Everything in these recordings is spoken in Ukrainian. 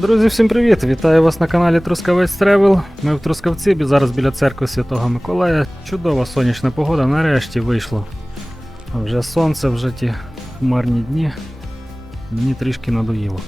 Друзі, всім привіт! Вітаю вас на каналі Трускавець Тревел. Ми в Трускавці, зараз біля церкви Святого Миколая. Чудова сонячна погода, нарешті вийшло. Вже сонце, вже ті хмарні дні. Мені трішки надоїло.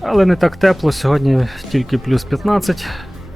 Але не так тепло, сьогодні тільки плюс 15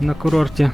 на курорті.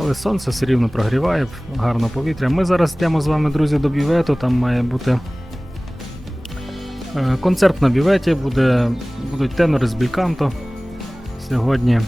Але сонце все рівно прогріває, гарно повітря. Ми зараз йдемо з вами, друзі, до бювету, там має бути Концерт на бюветі буде, будуть тенори з Більканто. Сьогодні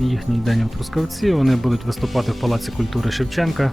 їхній день у Трускавці. Вони будуть виступати в Палаці культури Шевченка.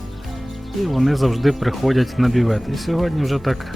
І вони завжди приходять на бювет. І сьогодні вже так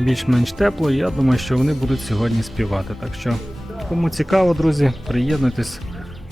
більш-менш тепло. і Я думаю, що вони будуть сьогодні співати. Так що, кому цікаво, друзі, приєднуйтесь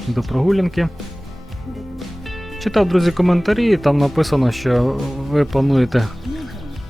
до прогулянки. Читав, друзі, коментарі, там написано, що ви плануєте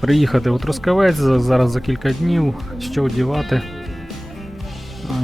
приїхати у Трускавець зараз за кілька днів, що одівати.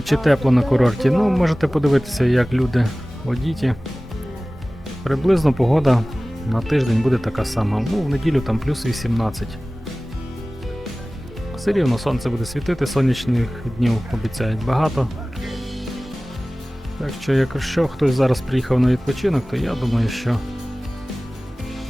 Чи тепло на курорті. Ну, можете подивитися, як люди одіті. Приблизно погода на тиждень буде така сама. Ну, в неділю там плюс 18. Все рівно сонце буде світити, сонячних днів обіцяють багато. Так що, якщо хтось зараз приїхав на відпочинок, то я думаю, що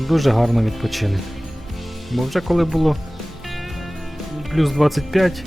дуже гарно відпочине. Бо вже коли було плюс 25,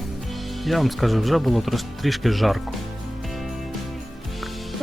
я вам скажу, вже було трош, трішки жарко.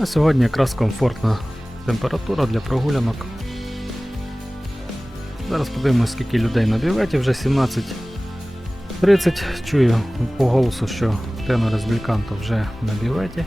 А сьогодні якраз комфортна температура для прогулянок. Зараз подивимось, скільки людей на бюветі, вже 17.30. Чую по голосу, що тенори з Більканто вже на бюветі.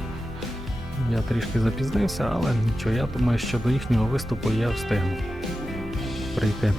Я трішки запізнився, але нічого, я думаю, що до їхнього виступу я встигну прийти.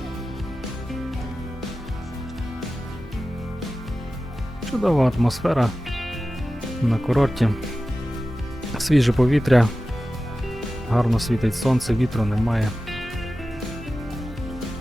Чудова атмосфера на курорті. Свіже повітря, гарно світить сонце, вітру немає.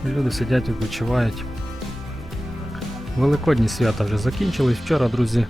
Люди сидять, відпочивають. Великодні свята вже закінчились. Вчора, друзі,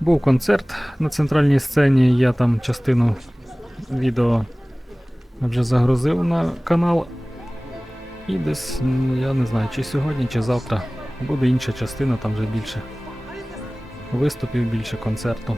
був концерт на центральній сцені. Я там частину відео вже загрузив на канал. І десь, я не знаю, чи сьогодні, чи завтра буде інша частина, там вже більше виступів, більше концерту.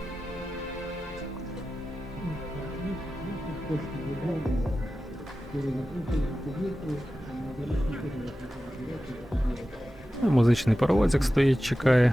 Ну, Музичний паровозик стоїть, чекає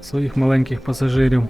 своїх маленьких пасажирів.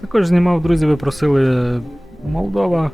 Також знімав, друзі, ви просили Молдова,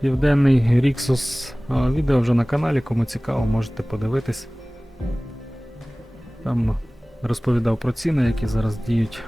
Південний Ріксус. Відео вже на каналі, кому цікаво, можете подивитись. Там розповідав про ціни, які зараз діють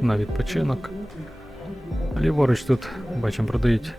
на відпочинок. Ліворуч тут, бачимо, продають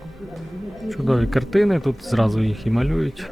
чудові картини, тут зразу їх і малюють.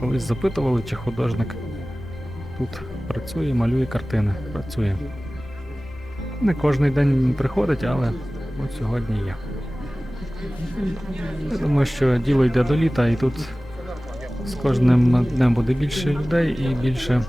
Колись запитували, чи художник тут працює, малює картини. Працює. Не кожен день приходить, але от сьогодні є. Я думаю, що діло йде до літа і тут з кожним днем буде більше людей і більше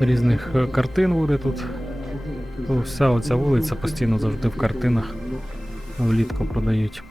різних е, картин буде тут. Вся оця вулиця постійно завжди в картинах влітку продають.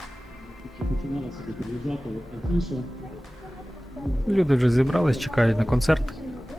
Люди вже зібрались, чекають на концерт.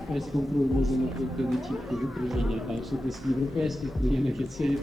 Весь контроль може накрити не тільки в Україні, а в європейських країнах і це і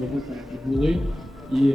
були. І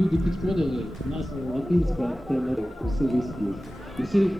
люди, підходили, нас латинська тема красивий спів. І всі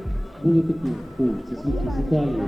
були такі хлопці, звідки з Італії.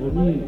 Вони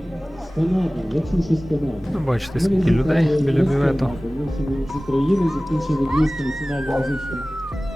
з Канади, я чув, що з Канади. Ну, бачите, скільки людей біля бювету. Ми з України закінчили Львівську національну музичну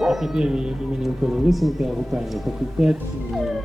академію імені Миколи Лисенка, вокальний факультет. Е,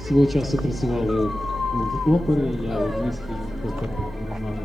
Свого часу працювали в опері, я в Романа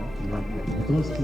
Петровській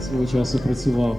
свого часу працював.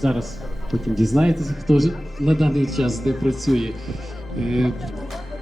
Зараз потім дізнаєтеся, хто на даний час де працює. Е,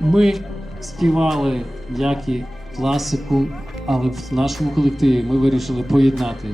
Ми співали як і класику, але в нашому колективі ми вирішили поєднати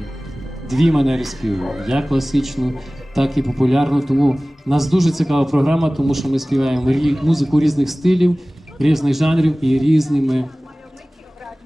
дві манери співу: як класичну, так і популярну. Тому в нас дуже цікава програма, тому що ми співаємо музику різних стилів, різних жанрів і різними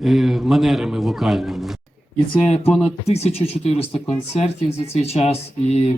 е, манерами вокальними. І це понад 1400 концертів за цей час, і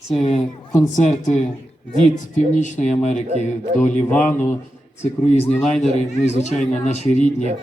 це концерти від Північної Америки до Лівану, це круїзні лайнери, ну звичайно наші рідні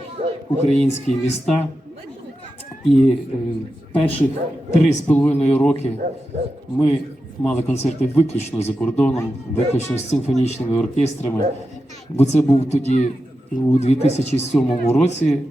українські міста. І е, перших три з половиною роки ми мали концерти виключно за кордоном, виключно з симфонічними оркестрами. Бо це був тоді у 2007 році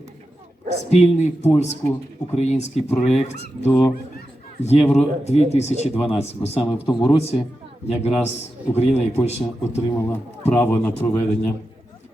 спільний польсько-український проєкт до Євро 2012. Бо саме в тому році якраз Україна і Польща отримала право на проведення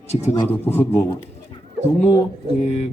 чемпіонату по футболу. Тому е,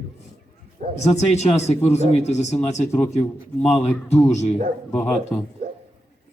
за цей час, як ви розумієте, за 17 років мали дуже багато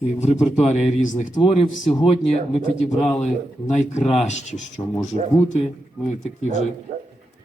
е, в репертуарі різних творів. Сьогодні ми підібрали найкраще, що може бути. Ми такі вже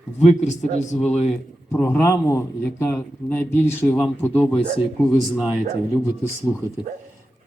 викристалізували програму, яка найбільше вам подобається, яку ви знаєте, любите слухати.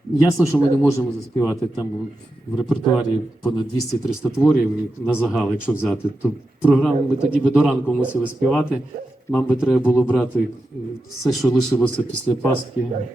Ясно, що ми не можемо заспівати там в репертуарі понад 200-300 творів на загал, якщо взяти. То програму ми тоді би до ранку мусили співати. Нам би треба було брати е, все, що лишилося після Пасхи,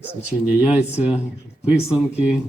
свячення яйця, писанки,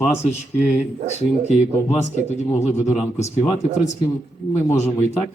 пасочки, шинки ковбаски. Тоді могли би до ранку співати. В принципі, ми можемо і так.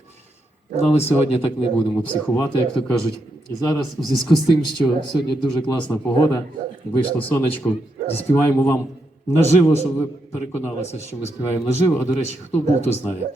Але сьогодні так не будемо психувати, як то кажуть. І зараз, у зв'язку з тим, що сьогодні дуже класна погода, вийшло сонечко, заспіваємо вам наживо, щоб ви переконалися, що ми співаємо наживо. А до речі, хто був, то знає.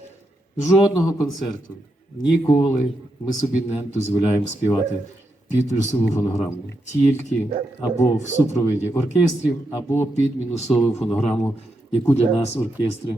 Жодного концерту ніколи ми собі не дозволяємо співати під плюсову фонограму. Тільки або в супроводі оркестрів, або під мінусову фонограму, яку для нас оркестри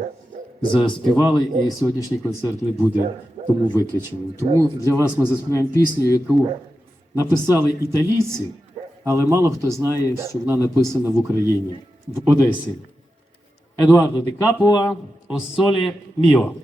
заспівали, і сьогоднішній концерт не буде тому виключеним. Тому для вас ми заспіваємо пісню, яку написали італійці, але мало хто знає, що вона написана в Україні, в Одесі. Едуардо Ді Капуа «О солі міо».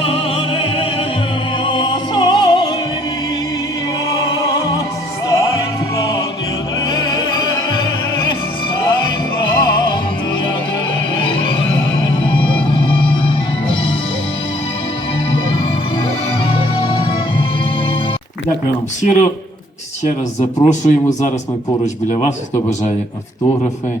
Щиро. Ще раз запрошуємо. Зараз ми поруч біля вас. Хто бажає автографи,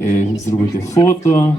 е, зробити фото.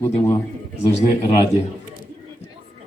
Будемо завжди раді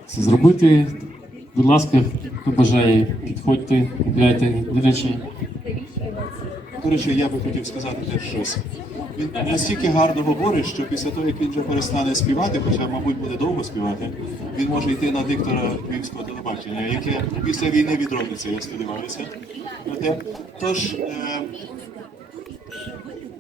це зробити. Будь ласка, хто бажає, підходьте, купляйте. Речі, До речі, я би хотів сказати теж щось. Він настільки гарно говорить, що після того, як він вже перестане співати, хоча, мабуть, буде довго співати, він може йти на диктора львівського телебачення, яке після війни відродиться, я сподіваюся. Тож, е,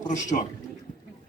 про що?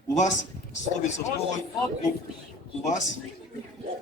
У вас 100% у, у вас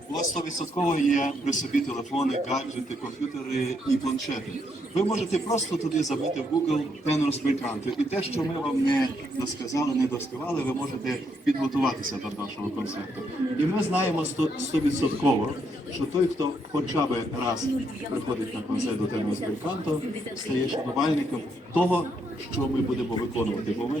у вас 100% є при собі телефони, гаджети, комп'ютери і планшети. Ви можете просто туди забити в Google тенор спільканти. І те, що ми вам не досказали, не доспівали, ви можете підготуватися до нашого концерту. І ми знаємо 100%, 100% що той, хто хоча б раз приходить на концерт до тенор спільканто, стає шанувальником того, що ми будемо виконувати. Бо ми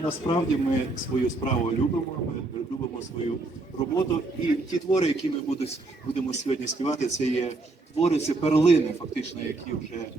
насправді ми свою справу любимо, ми любимо свою роботу. І ті твори, які ми будемо сьогодні співати, це є твори, це перлини, фактично, які вже е,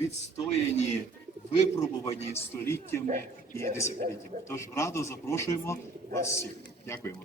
відстояні, випробувані століттями і десятиліттями. Тож радо запрошуємо вас всіх. Дякуємо.